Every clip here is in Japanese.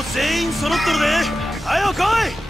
う全員揃っとるではよ来い！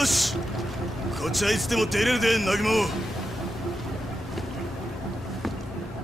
よしこっちはいつでも出れるでナギモ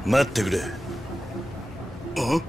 待ってくれ。あ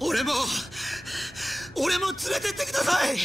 俺も俺も連れてってください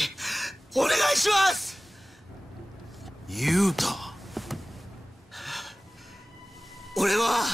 お願いしますユウタ俺は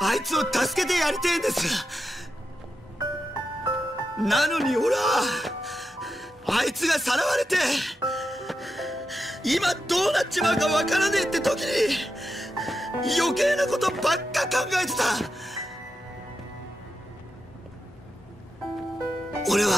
あいつを助けてやりてえんです。なのに俺はあいつがさらわれて今どうなっちまうかわからねえって時に余計なことばっか考えてた。俺は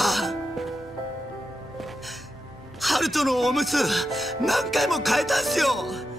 ハルトのおむつ何回も変えたんすよ。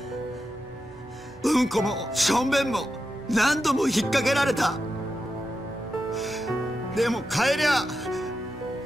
うんこもしょんべんも何度も引っ掛けられた。でも帰りゃ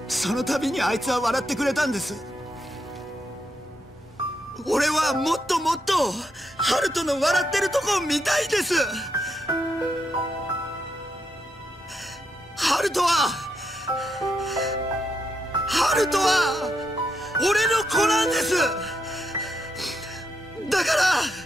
その度にあいつは笑ってくれたんです。俺はもっともっとハルトの笑ってるとこを見たいです。ハルトはハルトは俺の子なんです。だから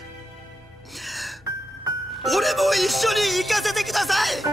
俺も一緒に行かせてください！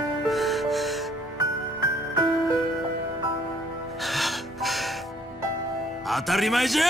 当たり前じゃ！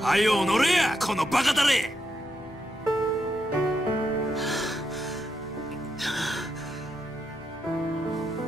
はよ乗れや！このバカだれ！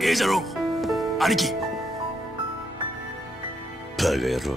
ええじゃろ兄貴。バカ野郎。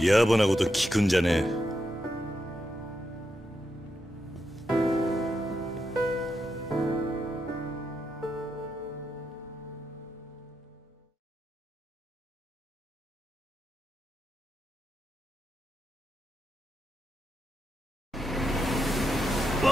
野暮なこと聞くんじゃねえ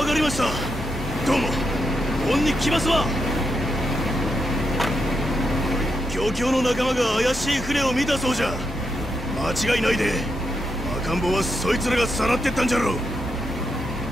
わかりました。どうも。恩に来ますわ。漁協の仲間が怪しい船を見たそうじゃ。間違いないで。赤ん坊はそいつらがさらってったんじゃろう。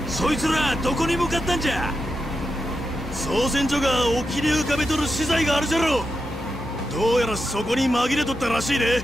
そいつらどこに向かったんじゃ。操船所が沖に浮かべとる資材があるじゃろう。どうやらそこに紛れとったらしいで。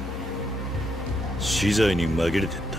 資材に紛れてった。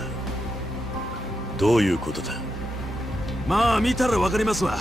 どういうことだまあ見たらわかりますわ。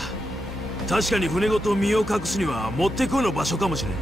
確かに船ごと身を隠すにはもってこいの場所かもしれん。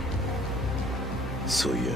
そういや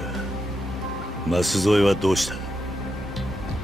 舛添はどうした？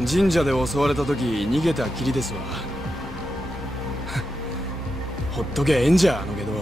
神社で襲われた時逃げたきりですわ。ほっとけええんじゃあのけど。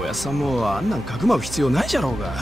おやっさんもあんなんかくまう必要ないじゃろうが。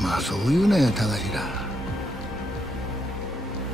まあそういうね高頭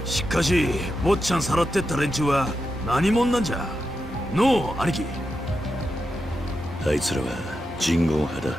しかし坊ちゃんさらってった連中は何者なんじゃ？のう兄貴あいつらは人言派だ。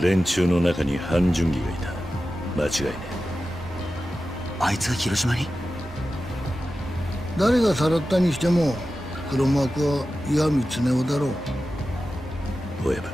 連中の中に半純義がいた。間違いねあいつが広島に？誰がさらったにしても黒幕は岩見恒夫だろう親分。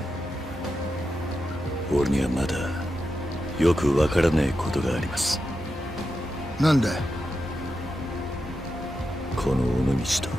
俺にはまだよくわからねえことがあります。なんだい？この尾道と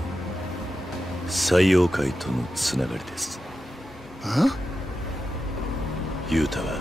西洋会とのつながりです。あ？雄太は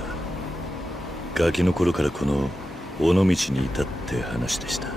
ガキの頃からこの尾道にいたって話でした。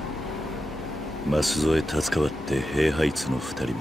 舛添達川って平ハイツの二人も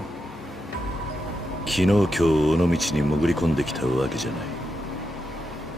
昨日今日尾道に潜り込んできたわけじゃない。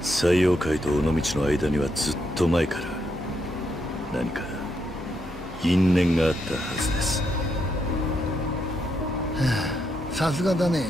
西洋会と尾道の間にはずっと前から何か因縁があったはずですさすがだね。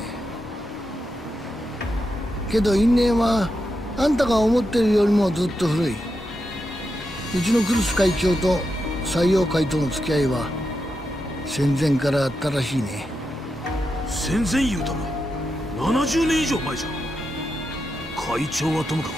けど因縁はあんたが思ってるよりもずっと古い。うちのクルス会長と採用会との付き合いは戦前からあったらしいね。戦前言うたら70年以上前じゃ。会長はともかく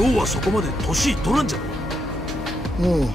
老はそこまで年いっとらんじゃろ。おう。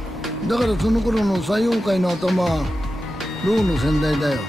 だからその頃の採用会の頭ローの先代だよ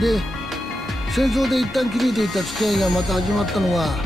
で戦争で一旦切れていた付き合いがまた始まったのが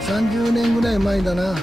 30年ぐらい前だな。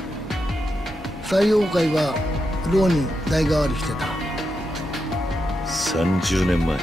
採用会はローに代替わりしてた。30年前。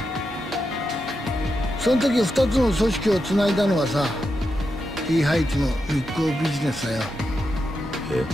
その時2つの組織をつないだのはさ T ハイツの密航ビジネスだよ。え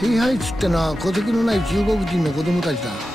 ？T ハイツってのは戸籍のない中国人の子供たちだ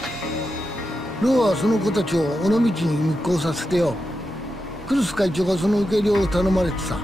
ローはその子たちを尾道に密航させてよ。クルス会長がその受け入れを頼まれてさ。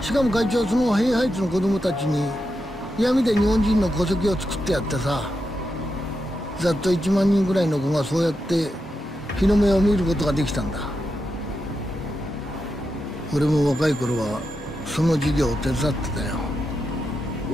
しかも会長はそのヘイハイツの子供たちに闇で日本人の戸籍を作ってやってさ。ざっと1万人ぐらいの子がそうやって日の目を見ることができたんだ。俺も若い頃はその事業を手伝ってたよ。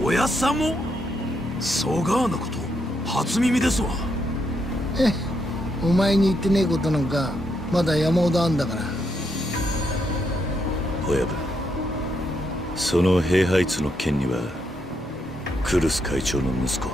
おやさんも？そがなこと初耳ですわ。お前に言ってねえことなんかまだ山ほどあんだから。親分その兵ハイツの件にはクルス会長の息子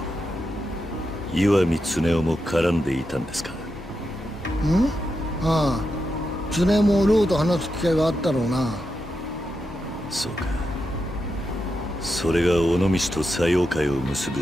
岩見恒夫も絡んでいたんですか？ん？ああ。常もローと話す機会はあったろうな。そうか。それが尾道と作用会を結ぶ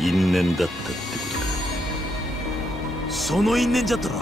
因縁だったってことかその因縁じゃったら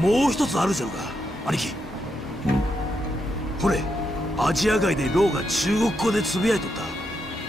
もう一つあるじゃろか兄貴。これアジア外でローが中国語でつぶやいとった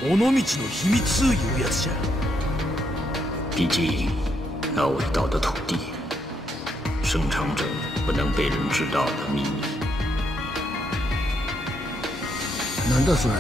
尾道の秘密いうやつじゃ。毕竟那伟大的土地深藏着不能被人知道的秘密。なんだそれ。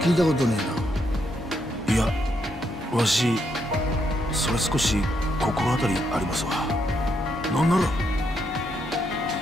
聞いたことねいやわしそれ少し心当たりありますわ。なんなら。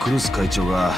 クルス会長が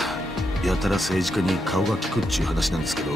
やたら政治家に顔が利くっちゅう話なんですけど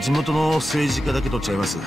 地元の政治家だけとちゃいます。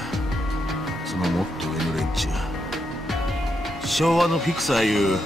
そのもっと上の連中。昭和のフィクサーいう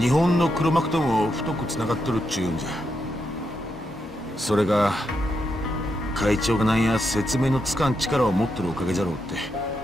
日本の黒幕とも太くつながっとるっちゅうんじゃ。それが会長がなんや説明のつかん力を持ってるおかげじゃろうって。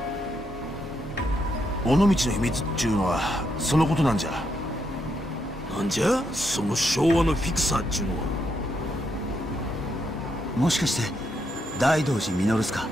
尾道の秘密っちゅうのはそのことなんじゃ。なんじゃ？その昭和のフィクサーっちゅうのは。もしかして大道寺実っすか？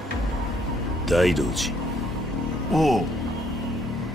大道寺？おお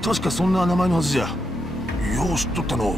確かそんな名前のはずじゃ。よう知っとったの。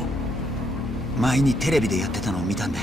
前にテレビでやってたのを見たんで。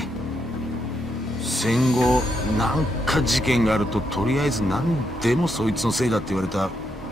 戦後なんか事件があるととりあえず何でもそいつのせいだって言われた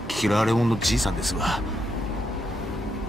嫌われ者のじいさんですわ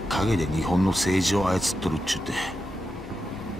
陰で日本の政治を操っとるっちゅうて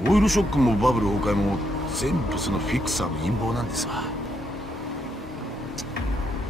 オイルショックもバブル崩壊も全部そのフィクサーの陰謀なんですわ。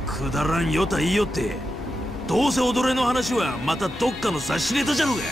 くだらんよた言いよってどうせ踊れの話はまたどっかの雑誌ネタじゃろうが。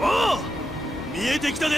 おお見えてきたで。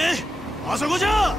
あそこじゃ。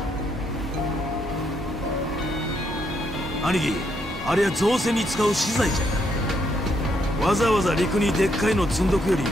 兄貴あれは造船に使う資材じゃ。わざわざ陸にでっかいの積んどくより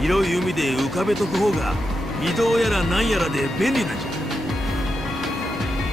広い海で浮かべとく方が移動やらなんやらで便利なんじ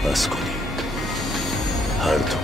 ゃ。あそこにハルト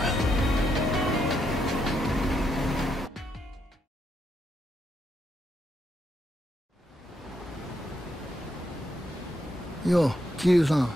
が。よ桐生さん。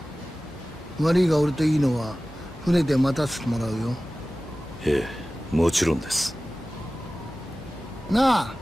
悪いが俺といいのは船で待たせてもらうよええもちろんです。なあ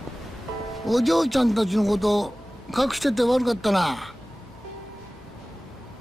お嬢ちゃんたちのこと隠してて悪かったな。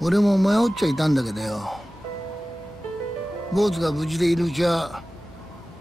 俺も迷っちゃいたんだけどよ。坊主が無事でいるうちは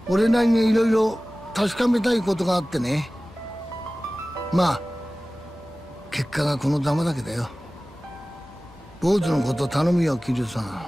俺なりにいろいろ確かめたいことがあってね。まあ結果がこのざまだけどよ。坊主のこと頼むよ桐生さん。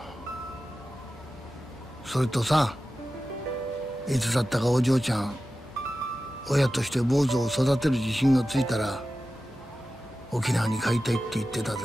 それとさいつだったかお嬢ちゃん親として坊主を育てる自信がついたら沖縄に帰りたいって言ってたぜ。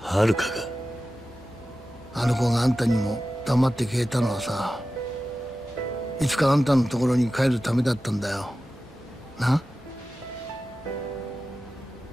はるかが。あの子があんたにも黙って消えたのはさいつかあんたのところに帰るためだったんだよ。な？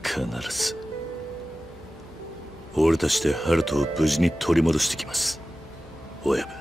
必ず。俺たちでハルトを無事に取り戻してきます。親分